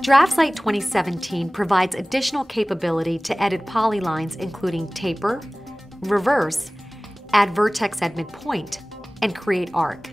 DraftSight 2017 provides additional capability to edit polylines including taper, reverse, add vertex at midpoint, and create arc.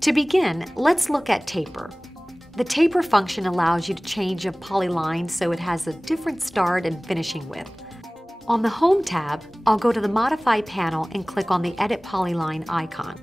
To begin, let's look at taper. The taper function allows you to change a polyline so it has a different start and finishing width. On the Home tab, I'll go to the Modify panel and click on the Edit Polyline icon.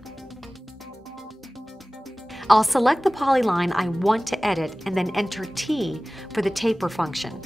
I'll select the polyline I want to edit and then enter T for the taper function.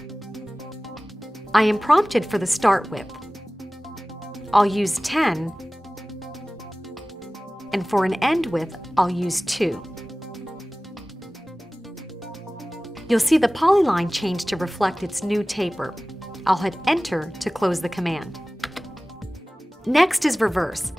I am prompted for the start width. I'll use 10, and for an end width, I'll use 2. You'll see the polyline change to reflect its new taper. I'll hit Enter to close the command. Next is Reverse.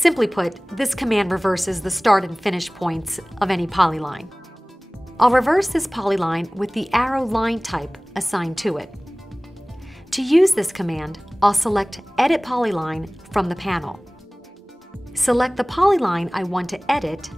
Simply put, this command reverses the start and finish points of any polyline. I'll reverse this polyline with the arrow line type assigned to it. To use this command, I'll select Edit Polyline from the panel. Select the polyline I want to edit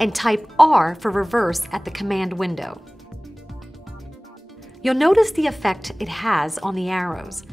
and type R for reverse at the command window. You'll notice the effect it has on the arrows.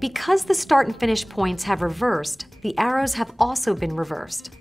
Because the start and finish points have reversed, the arrows have also been reversed.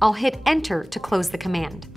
I'll hit Enter to close the command.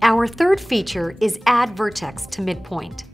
Our third feature is Add Vertex to Midpoint.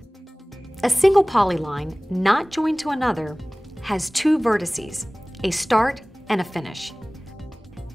A single polyline, not joined to another, has two vertices, a start and a finish.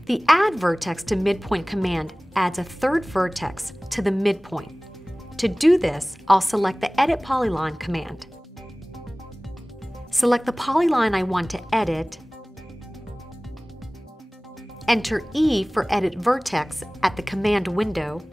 The Add Vertex to Midpoint command adds a third vertex to the midpoint. To do this, I'll select the Edit Polyline command. Select the polyline I want to edit, enter E for Edit Vertex at the command window,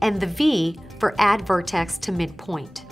and the V for Add Vertex to Midpoint.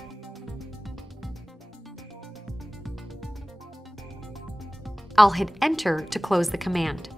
I'll hit Enter to close the command.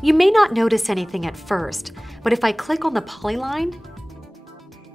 You may not notice anything at first, but if I click on the polyline,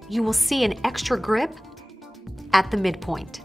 you will see an extra grip at the midpoint.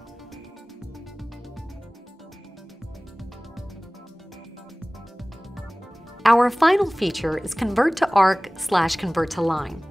Our final feature is convert to arc slash convert to line.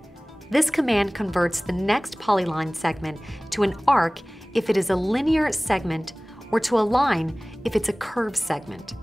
This command converts the next polyline segment to an arc if it is a linear segment or to a line if it's a curved segment.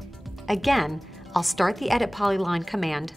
Again, I'll start the Edit Polyline command,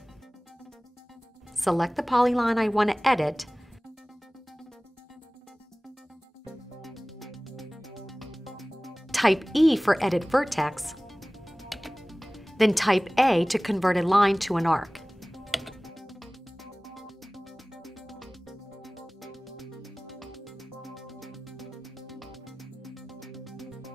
select the polyline I want to edit, type E for Edit Vertex, then type A to convert a line to an arc.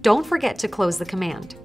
Don't forget to close the command.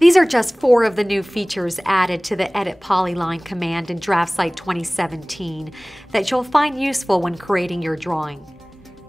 These are just four of the new features added to the Edit Polyline command in DraftSight 2017 that you'll find useful when creating your drawing.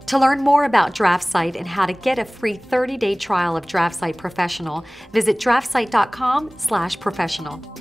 To learn more about DraftSight and how to get a free 30-day trial of DraftSight Professional, visit draftsight.com/professional.